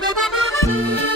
Thank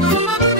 Música